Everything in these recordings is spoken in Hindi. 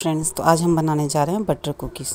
फ्रेंड्स तो आज हम बनाने जा रहे हैं बटर कुकीज़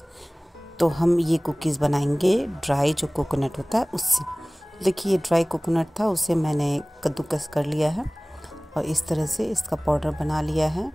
तो हम ये कुकीज़ बनाएँगे ड्राई जो कोकोनट होता है, उससे। देखिए, ये ड्राई कोकोनट था, उसे मैंने कद्दूकस कर लिया है और इस तरह से इसका पाउडर बना लिया है।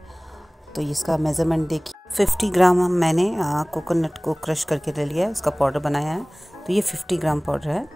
तो इसका मेज़रमेंट देखिए 50 ग्राम मैंने कोकोनट को क्रश करके ले लिया है, उसका पाउडर बनाया है। तो ये 50 ग्राम पाउडर है।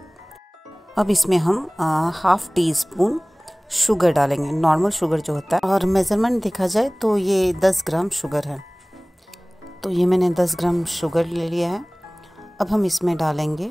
अब इसमें हम हाफ़ टी स्पून शुगर डालेंगे नॉर्मल शुगर जो होता है। और मेज़रमेंट देखा जाए तो ये 10 ग्राम शुगर है। तो ये मैंने 10 ग्राम शुगर ले लिया है। अब हम इसमें डालेंगे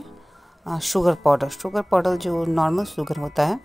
शुगर पाउडर। शुगर पाउडर जो नॉर्मल शुगर होता है,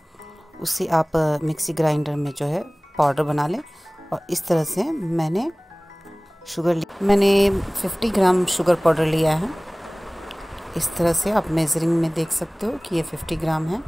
उसे आप मिक्सी ग्राइंडर में जो है पाउडर बना लें और इस तरह से मैंने शुगर मैंने 50 ग्राम शुगर पाउडर लिया है। इस तरह से आप मेज़रिंग में देख सकते हो कि ये 50 ग्राम है।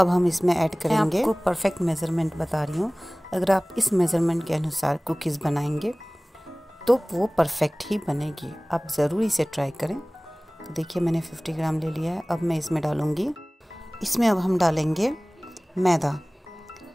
अब हम इसमें ऐड करेंगे। आपको परफेक्ट मेज़रमेंट बता रही हूँ। अगर आप इस मेज़रमेंट के अनुसार कुकीज़ बनाएँगे तो वो परफेक्ट ही बनेगी। आप ज़रूर इसे ट्राई करें। तो देखिए मैंने 50 ग्राम ले लिया है। अब मैं इसमें डालूँगी। इसमें अब हम डालेंगे मैदा।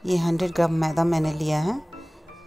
ये 100 ग्राम मैदा मैंने लिया है।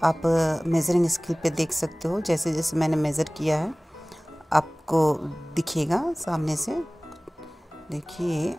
आप मेज़रिंग स्किल पे देख सकते हो। जैसे जैसे मैंने मेज़र किया है आपको दिखेगा सामने से। देखिए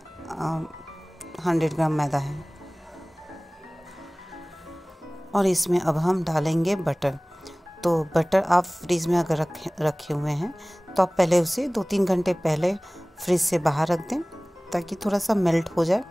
हंड्रेड ग्राम मैदा है। और इसमें अब हम डालेंगे बटर। तो बटर आप फ्रिज में अगर रखे रखे हुए हैं तो आप पहले उसे दो तीन घंटे पहले फ्रिज से बाहर रख दें, ताकि थोड़ा सा मेल्ट हो जाए।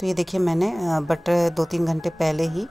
तो ये देखिए मैंने बटर दो तीन घंटे पहले ही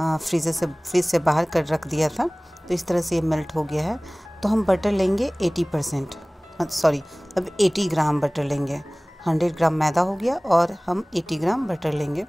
फ्रीज़र से, फ्रिज से बाहर कर रख दिया था। तो इस तरह से ये मेल्ट हो गया है। तो हम बटर लेंगे 80 परसेंट सॉरी, अब 80 ग्राम बटर लेंगे। 100 ग्राम मैदा हो गया और हम 80 ग्राम बटर लेंगे।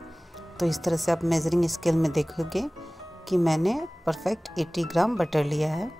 तो इस तरह से आप मेज़रिंग स्केल में देखोगे कि मैंने परफेक्ट 80 ग्राम बटर लिया है।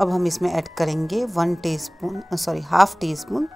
अब हम इसमें ऐड करेंगे one teaspoon sorry half teaspoon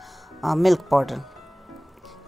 milk powder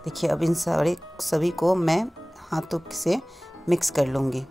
देखिए, अब इन सारे, सभी को मैं हाथों से मिक्स कर लूँगी।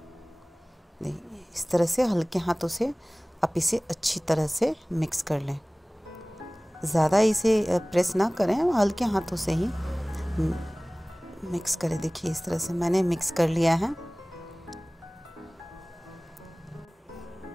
इस तरह से हल्के हाथों से आप इसे अच्छी तरह से मिक्स कर लें। ज़्यादा इसे प्रेस ना करें हल्के हाथों से ही मिक्स करें। देखिए, इस तरह से मैंने मिक्स कर लिया है।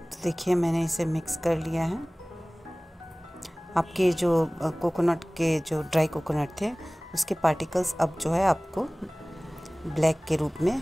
तो देखिए, मैंने इसे मिक्स कर लिया है। आपके जो कोकोनट के जो ड्राई कोकोनट थे, उसके पार्टिकल्स अब जो है आपको ब्लैक के रूप में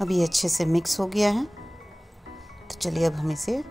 अभी अच्छे से मिक्स हो गया है। तो चलिए, अब हम इसे,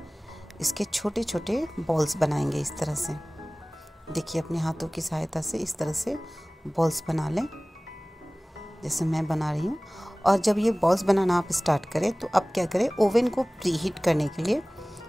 इसके छोटे छोटे बॉल्स बनाएँगे इस तरह से। देखिए, अपने हाथों की सहायता से इस तरह से बॉल्स बना लें, जैसे मैं बना रही हूँ। और जब ये बॉल्स बनाना आप स्टार्ट करें तो आप क्या करें? ओवन को प्री हीट करने के लिए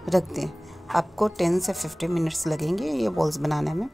रख दें। आपको 10 से 15 मिनट्स लगेंगे ये बॉल्स बनाने में।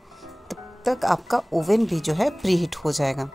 तब तक आपका ओवन भी जो है प्री हीट हो जाएगा।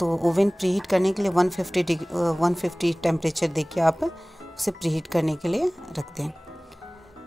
तो ओवन प्री हीट करने के लिए 150 डिग्री 150 टेम्परेचर देखिए आप उसे प्री हीट करने के लिए रख दें।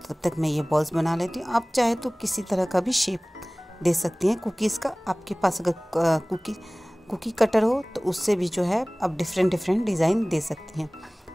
तब तक मैं ये बॉल्स बना लेती हूँ। आप चाहे तो किसी तरह का भी शेप दे सकती हैं। कुकीज़ का आपके पास अगर कुकी कुकी कटर हो तो उससे भी जो है आप डिफरेंट डिफरेंट डिज़ाइन दे सकती हैं।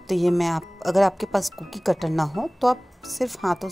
तो ये मैं आप, अगर आपके पास कुकी कटर ना हो तो आप सिर्फ़ हाथों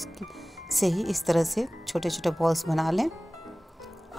से ही इस तरह से छोटे छोटे बॉल्स बना लें।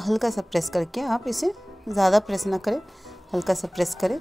हल्का सा प्रेस करके आप इसे ज़्यादा प्रेस ना करें। हल्का सा प्रेस करें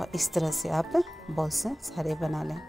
और इस तरह से आप बॉल्स सारे बना लें।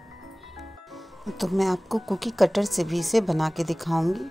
तो मैं आपको कुकी कटर से भी इसे बना के दिखाऊँगी।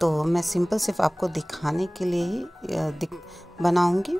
तो मैं सिंपल सिर्फ़ आपको दिखाने के लिए ही दिख, बनाऊँगी।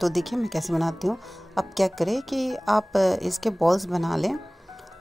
तो देखिए मैं कैसे बनाती हूँ। अब क्या करें कि आप इसके बॉल्स बना लें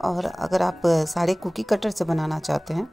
और अगर आप सारे कुकी कटर से बनाना चाहते हैं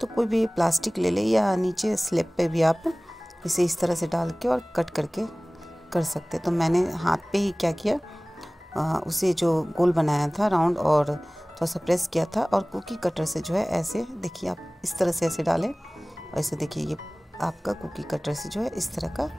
तो कोई भी प्लास्टिक ले लें या नीचे स्लिप पे भी आप इसे इस तरह से डाल के और कट करके कर सकते तो मैंने हाथ पे ही क्या किया? आ, उसे जो गोल बनाया था राउंड और थोड़ा सा प्रेस किया था और कुकी कटर से जो है ऐसे देखिए आप इस तरह से ऐसे डालें और ऐसे देखिए ये आपका कुकी कटर से जो है इस तरह का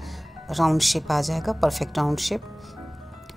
राउंड शेप आ जाएगा परफेक्ट राउंड शेप।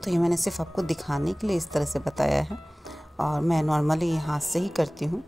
तो ये मैंने सिर्फ़ आपको दिखाने के लिए इस तरह से बताया है और मैं नॉर्मली हाथ से ही करती हूँ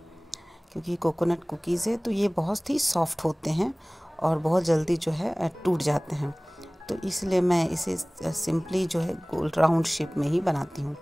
क्योंकि कोकोनट कुकीज़ है तो ये बहुत ही सॉफ्ट होते हैं और बहुत जल्दी जो है टूट जाते हैं। तो इसलिए मैं इसे सिंपली जो है गोल राउंड शेप में ही बनाती हूँ।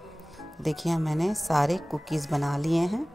देखिए मैंने सारे कुकीज़ बना लिए हैं।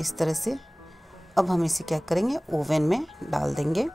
इस तरह से अब हम इसे क्या करेंगे? ओवन में डाल देंगे।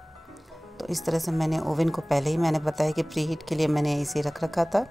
तो इस तरह से मैंने ओवन को पहले ही मैंने बताया कि प्री हीट के लिए मैंने इसे रख रखा था।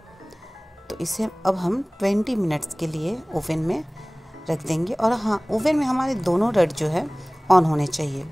तो इसे अब हम 20 मिनट्स के लिए ओवन में रख देंगे। और हाँ ओवन में हमारे दोनों रड जो है ऑन होने चाहिए।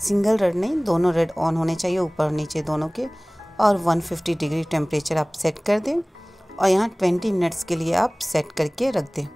सिंगल रड नहीं, दोनों रड ऑन होने चाहिए, ऊपर नीचे दोनों के। और 150 डिग्री टेम्परेचर आप सेट कर दें और यहाँ 20 मिनट्स के लिए आप सेट करके रख दें।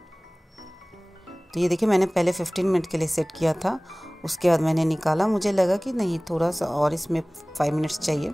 तो ये देखिए, मैंने पहले 15 मिनट के लिए सेट किया था। उसके बाद मैंने निकाला। मुझे लगा कि नहीं, थोड़ा सा और इसमें फाइव मिनट्स चाहिए।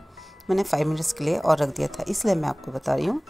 मैंने फाइव मिनट्स के लिए और रख दिया था। इसलिए मैं आपको बता रही हूँ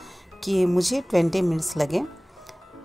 कि मुझे ट्वेंटी मिनट्स लगे।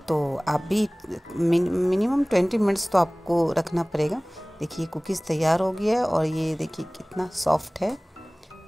तो आप भी मिनिमम ट्वेंटी मिनट्स तो आपको रखना पड़ेगा। देखिए, कुकीज़ तैयार हो गया है और ये देखिए कितना सॉफ्ट है।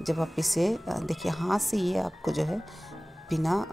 जब आप इसे देखिए, हाथ से ये आपको जो है बिना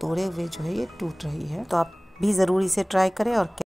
तोड़े हुए जो है ये टूट रही है। तो आप भी ज़रूर इसे ट्राई करें और